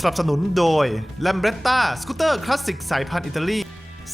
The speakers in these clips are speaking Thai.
สนับสนุนโดย Lambretta สกูตเตอร์คลาสสิกสายพันธุ์อิตาลี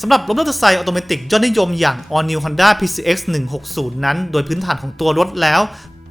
สำหรับรถมอเตอร์ไซค์ออโตเมติกยอดนิยมอย่าง All New Honda PCX 160 นั้น โดยพื้นฐานของตัวรถแล้ว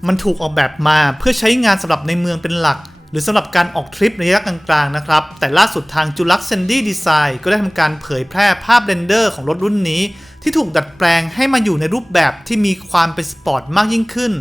มันถูกออกแบบมาเพื่อใช้งานสำหรับในเมืองเป็นหลัก หรือสำหรับการออกทริประยะกลางๆนะครับ แต่ล่าสุดทางจุลักเซนดี้ดีไซน์ก็ได้ทำการเผยแพร่ภาพเรนเดอร์ของรถรุ่นนี้ ที่ถูกดัดแปลงให้มาอยู่ในรูปแบบที่มีความเป็นสปอร์ตมากยิ่งขึ้น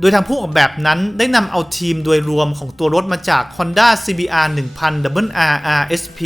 โดยทางผู้ออกแบบนั้นได้นำเอาทีมโดยรวมของตัวรถมาจาก Honda CBR 1000 WR RSP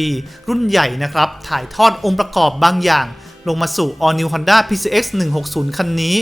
รุ่นใหญ่นะครับ ถ่ายทอดองค์ประกอบบางอย่าง ลงมาสู่ All New Honda PCX 160 คันนี้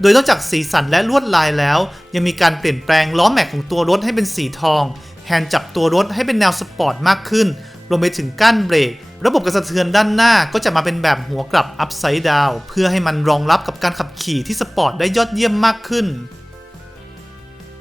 โดยนอกจากสีสันและลวดลายแล้ว ยังมีการเปลี่ยนแปลงล้อแม็กของตัวรถให้เป็นสีทอง แฮนด์จับตัวรถให้เป็นแนวสปอร์ตมากขึ้น รวมไปถึงก้านเบรก ระบบกระสะเทือนด้านหน้าก็จะมาเป็นแบบหัวกลับ Upside Down เพื่อให้มันรองรับกับการขับขี่ที่สปอร์ตได้ยอดเยี่ยมมากขึ้น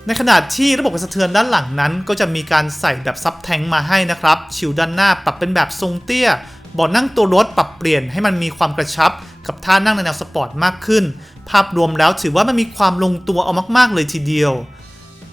ในขณะที่ระบบกระสะเทือนด้านหลังนั้น ก็จะมีการใส่แบบซับแทงมาให้นะครับ ชิวด้านหน้าปรับเป็นแบบทรงเตี้ยเบาะนั่งตัวรถปรับเปลี่ยนให้มันมีความกระชับ กับท่านั่งในแนวสปอร์ตมากขึ้น ภาพรวมแล้วถือว่ามันมีความลงตัวเอามากๆเลยทีเดียว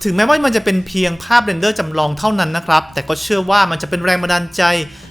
ถึงแม้ว่ามันจะเป็นเพียงภาพเรนเดอร์จำลองเท่านั้นนะครับ แต่ก็เชื่อว่ามันจะเป็นแรงบันดาลใจ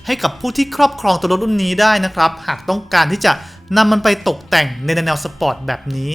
ให้กับผู้ที่ครอบครองตัวรถรุ่นนี้ได้นะครับ หากต้องการที่จะนำมันไปตกแต่งในแนวสปอร์ตแบบนี้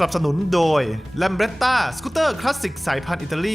สนับสนุนโดย Lambretta สกูตเตอร์คลาสสิกสายพันธุ์อิตาลี